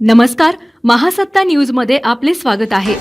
नमस्कार महासत्ता न्यूजमध्ये आपले स्वागत आहे.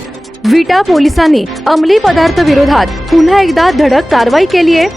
विटा पोलिसांनी अंमली पदार्थ विरोधात पुन्हा एकदा धडक कारवाई केली आहे.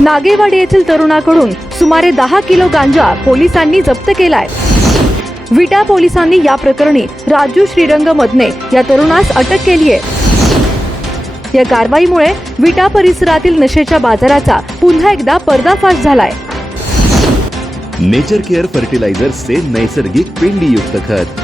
नागेवाडी येथील तरुणाकडून सुमारे दहा किलो गांजा पोलिसांनी जप्त केलाय. विटा पोलिसांनी या प्रकरणी राजू श्रीरंग मदने या तरुणास अटक केली आहे. या कारवाईमुळे विटा परिसरातील नशेच्या बाजाराचा पुन्हा एकदा पर्दाफाश झालाय. नेचर केअर फर्टिलायझर्सचे नैसर्गिक पेंडीयुक्त खत।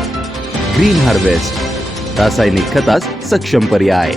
ग्रीन हार्वेस्ट रासायनिक खतास सक्षम पर्याय।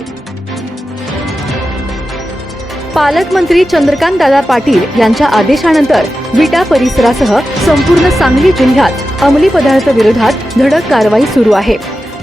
पालकमंत्री चंद्रकांत दादा पाटील यांच्या आदेशानंतर विटा परिसरासह संपूर्ण सांगली जिल्ह्यात अंमली पदार्थ विरोधात धडक कारवाई सुरू आहे.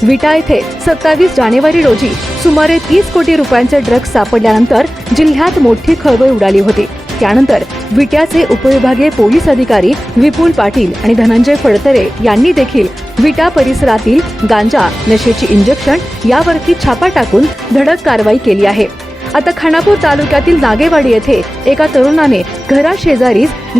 विटा येथे सत्तावीस जानेवारी रोजी सुमारे तीस कोटी रुपयांचे ड्रग्ज सापडल्यानंतर जिल्ह्यात मोठी खळबळ उडाली होती. त्यानंतर विट्याचे उपविभागीय पोलीस अधिकारी विपुल पाटील आणि धनंजय फडतरे यांनी देखील विटा परिसरातील गांजा नशेची इंजेक्शन यावरती छापा टाकून धडक कारवाई केली आहे. आता खानापूर तालुक्यातील नागेवाडी येथे एका तरुणाने घराशेजारीच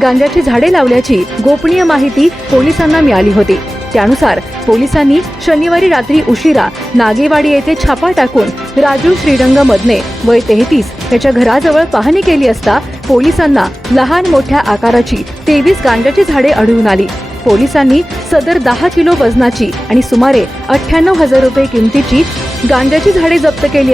गांजाची झाडे लावल्याची गोपनीय माहिती पोलिसांना मिळाली होती. त्यानुसार पोलिसांनी शनिवारी रात्री उशिरा नागेवाडी येथे छापा टाकून राजू श्रीरंग मदने वय तेहतीस याच्या घराजवळ पाहणी केली असता पोलिसांना लहान मोठ्या आकाराची तेवीस गांजाची झाडे आढळून आली. पोलिसांनी सदर दहा किलो वजनाची आणि सुमारे अठ्ठ्याण्णव हजार रुपये किमतीची गांजाची झाडे जप्त केली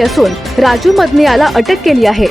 असून राजू मदने याला अटक केली आहे.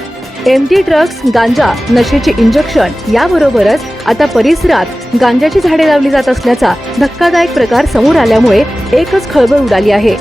एमटी ड्रग्ज गांजा नशेचे इंजेक्शन याबरोबरच आता परिसरात गांजाची झाडे लावली जात असल्याचा धक्कादायक प्रकार समोर आल्यामुळे एकच खळबळ उडाली आहे.